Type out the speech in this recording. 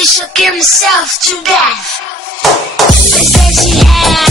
I've been out of my head, and now I